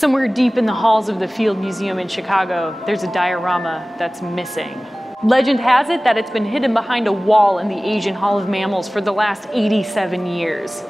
Somewhere deep in the halls of the Field Museum in Chicago, there's a diorama that's missing. Legend has it that it's been hidden behind a wall in the Asian Hall of Mammals for the last 87 years.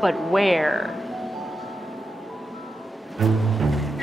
But where?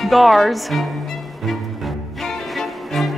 Gars.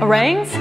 Orangs?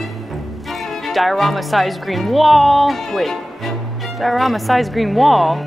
Diorama-sized green wall. Wait, diorama-sized green wall?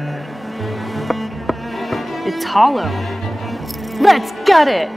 It's hollow. Let's gut it!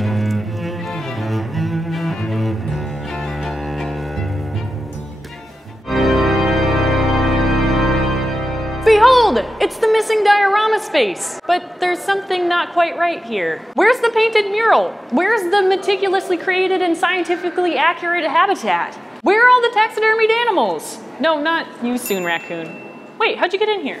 Behold! It's the missing diorama space! But there's something not quite right here. Where's the painted mural? Where's the meticulously created and scientifically accurate habitat? Where are all the taxidermied animals? No, not you soon, raccoon. Wait, how'd you get in here?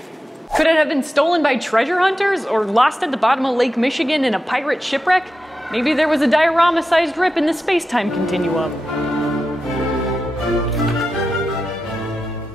Could it have been stolen by treasure hunters or lost at the bottom of Lake Michigan in a pirate shipwreck? Maybe there was a diorama-sized rip in the space-time continuum.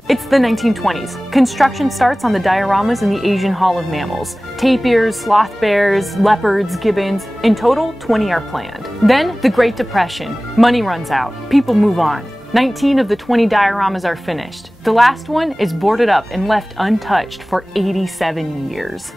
It's the 1920s. Construction starts on the dioramas in the Asian Hall of Mammals. Tapirs, sloth bears, leopards, gibbons. In total, 20 are planned. Then, the Great Depression. Money runs out. People move on. 19 of the 20 dioramas are finished. The last one is boarded up and left untouched for 87 years.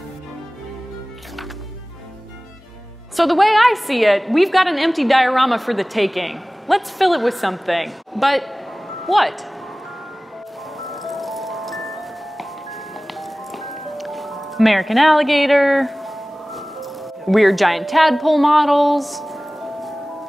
So the way I see it, we've got an empty diorama for the taking. Let's fill it with something. But what? American alligator, weird giant tadpole models,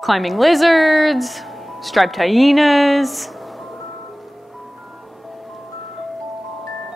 climbing lizards, striped hyenas.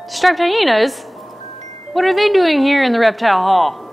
Striped hyenas? What are they doing here in the reptile hall?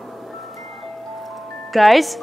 Guys?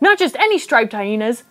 Not just any striped hyenas,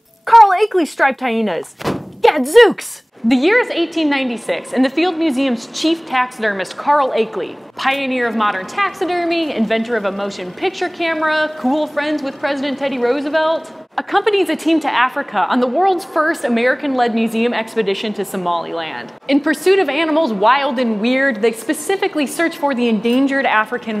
Carl Akeley striped hyenas. Gadzooks! The year is 1896, and the Field Museum's chief taxidermist, Carl Akeley, pioneer of modern taxidermy, inventor of a motion picture camera, cool friends with President Teddy Roosevelt, accompanies a team to Africa on the world's first American-led museum expedition to Somaliland. In pursuit of animals wild and weird, they specifically search for the endangered African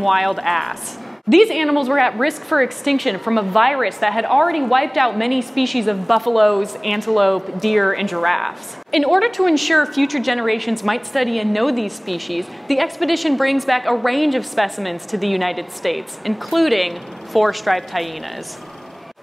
wild ass. These animals were at risk for extinction from a virus that had already wiped out many species of buffaloes, antelope, deer, and giraffes. In order to ensure future generations might study and know these species, the expedition brings back a range of specimens to the United States, including four striped hyenas.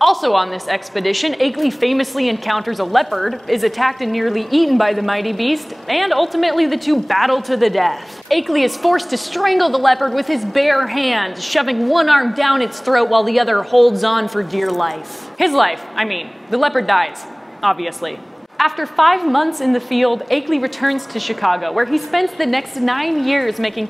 Also on this expedition, Akeley famously encounters a leopard, is attacked and nearly eaten by the mighty beast, and ultimately the two battle to the death. Akeley is forced to strangle the leopard with his bare hands, shoving one arm down its throat while the other holds on for dear life. His life, I mean. The leopard dies, obviously. After five months in the field, Akeley returns to Chicago, where he spends the next nine years making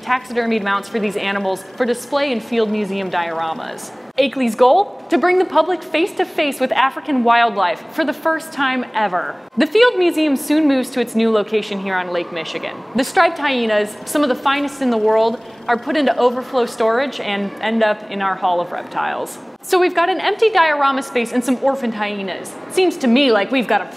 taxidermied mounts for these animals for display in Field Museum dioramas. Akeley's goal? To bring the public face to face with African wildlife for the first time ever. The Field Museum soon moves to its new location here on Lake Michigan. The striped hyenas, some of the finest in the world, are put into overflow storage and end up in our Hall of Reptiles. So we've got an empty diorama space and some orphaned hyenas. Seems to me like we've got a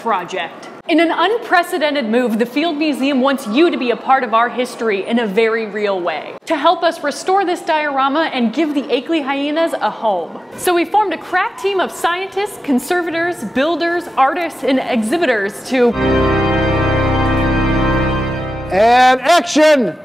project. In an unprecedented move, the Field Museum wants you to be a part of our history in a very real way. To help us restore this diorama and give the Akeley hyenas a home. So we formed a crack team of scientists, conservators, builders, artists, and exhibitors to... And action!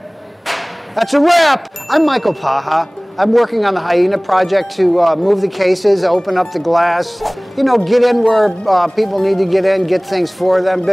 That's a wrap! I'm Michael Paha. I'm working on the Hyena project to uh, move the cases, open up the glass, you know, get in where uh, people need to get in, get things for them,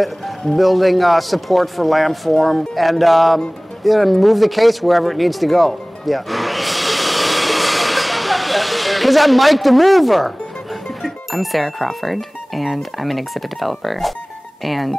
building uh, support for landform, and um, you know, move the case wherever it needs to go. Yeah. Because I'm Mike the Mover. I'm Sarah Crawford, and I'm an exhibit developer. And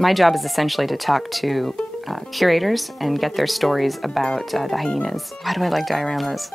my job is essentially to talk to uh, curators and get their stories about uh, the hyenas. Why do I like dioramas?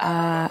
Uh,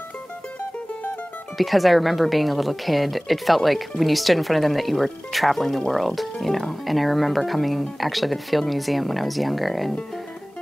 because I remember being a little kid, it felt like when you stood in front of them that you were traveling the world, you know. And I remember coming actually to the Field Museum when I was younger and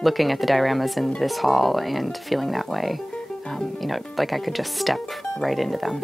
looking at the dioramas in this hall and feeling that way. Um, you know, like I could just step right into them.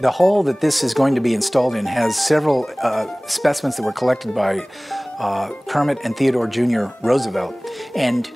The hall that this is going to be installed in has several uh, specimens that were collected by uh, Kermit and Theodore Jr. Roosevelt. And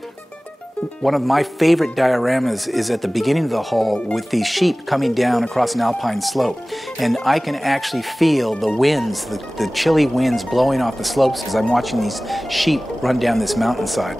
one of my favorite dioramas is at the beginning of the hall with these sheep coming down across an alpine slope. And I can actually feel the winds, the, the chilly winds blowing off the slopes as I'm watching these sheep run down this mountainside.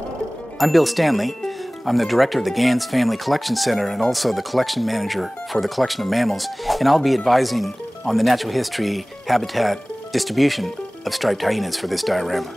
I'm Bill Stanley. I'm the director of the Gantz Family Collection Center and also the collection manager for the collection of mammals. And I'll be advising on the natural history, habitat, distribution of striped hyenas for this diorama.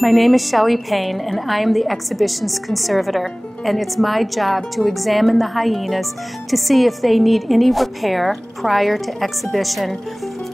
My name is Shelley Paine, and I am the exhibition's conservator. And it's my job to examine the hyenas to see if they need any repair prior to exhibition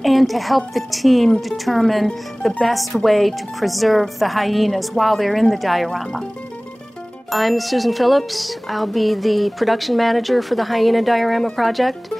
and to help the team determine the best way to preserve the hyenas while they're in the diorama. I'm Susan Phillips. I'll be the production manager for the Hyena Diorama Project,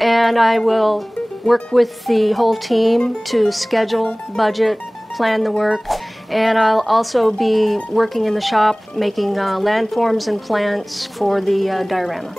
and I will work with the whole team to schedule, budget, plan the work, and I'll also be working in the shop making uh, landforms and plants for the uh, diorama.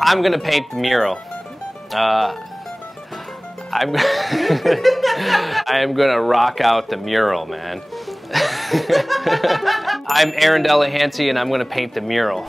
I'm gonna paint the mural. Uh, I'm I am gonna rock out the mural, man. I'm Aaron Delehanty and I'm gonna paint the mural.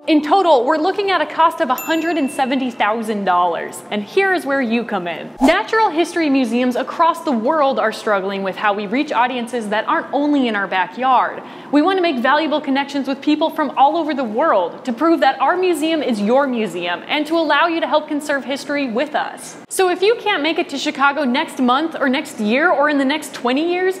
In total, we're looking at a cost of $170,000, and here is where you come in. Natural history museums across the world are struggling with how we reach audiences that aren't only in our backyard. We want to make valuable connections with people from all over the world to prove that our museum is your museum and to allow you to help conserve history with us. So if you can't make it to Chicago next month or next year or in the next 20 years,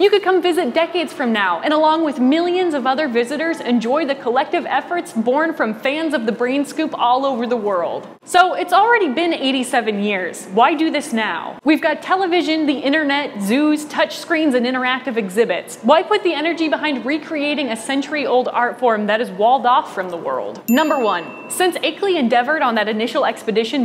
you could come visit decades from now and along with millions of other visitors enjoy the collective efforts born from fans of the Brain Scoop all over the world. So it's already been 87 years. Why do this now? We've got television, the internet, zoos, touchscreens, and interactive exhibits. Why put the energy behind recreating a century-old art form that is walled off from the world? Number one, since Akeley endeavored on that initial expedition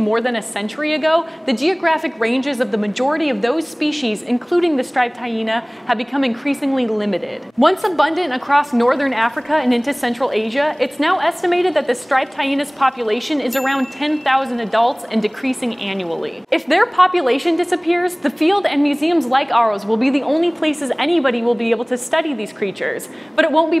more than a century ago, the geographic ranges of the majority of those species, including the striped hyena, have become increasingly limited. Once abundant across northern Africa and into Central Asia, it's now estimated that the striped hyena's population is around 10,000 adults and decreasing annually. If their population disappears, the field and museums like ours will be the only places anybody will be able to study these creatures, but it won't be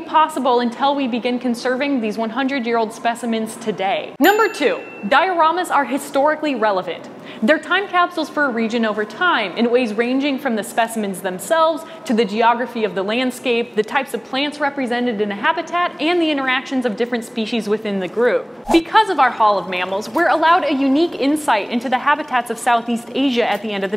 possible until we begin conserving these 100-year-old specimens today. Number two, dioramas are historically relevant. They're time capsules for a region over time in ways ranging from the specimens themselves to the geography of the landscape, the types of plants represented in a habitat, and the interactions of different species within the group. Because of our Hall of Mammals, we're allowed a unique insight into the habitats of Southeast Asia at the end of the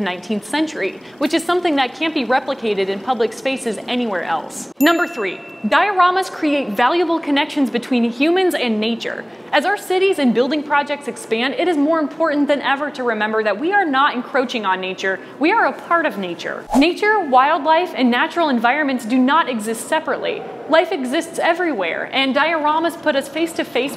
19th century, which is something that can't be replicated in public spaces anywhere else. Number three, dioramas create valuable connections between humans and nature. As our cities and building projects expand, it is more important than ever to remember that we are not encroaching on nature, we are a part of nature. Nature, wildlife, and natural environments do not exist separately. Life exists everywhere, and dioramas put us face to face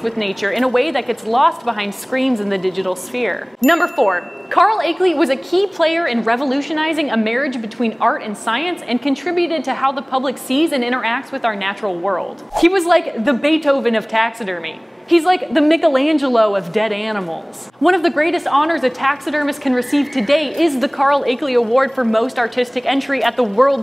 with nature in a way that gets lost behind screens in the digital sphere. Number four, Carl Akeley was a key player in revolutionizing a marriage between art and science and contributed to how the public sees and interacts with our natural world. He was like the Beethoven of taxidermy. He's like the Michelangelo of dead animals. One of the greatest honors a taxidermist can receive today is the Carl Akeley Award for Most Artistic Entry at the World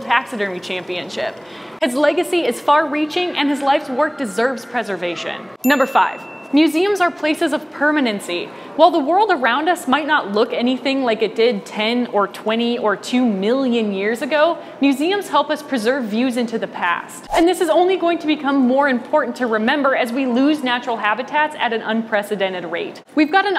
Taxidermy Championship. His legacy is far reaching and his life's work deserves preservation. Number five, Museums are places of permanency. While the world around us might not look anything like it did 10 or 20 or 2 million years ago, museums help us preserve views into the past. And this is only going to become more important to remember as we lose natural habitats at an unprecedented rate. We've got an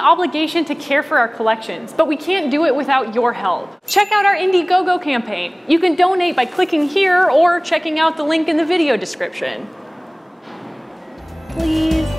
obligation to care for our collections, but we can't do it without your help. Check out our Indiegogo campaign. You can donate by clicking here or checking out the link in the video description. Please.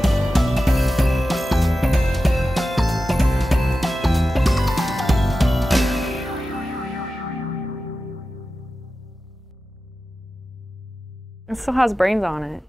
It still has brains on it.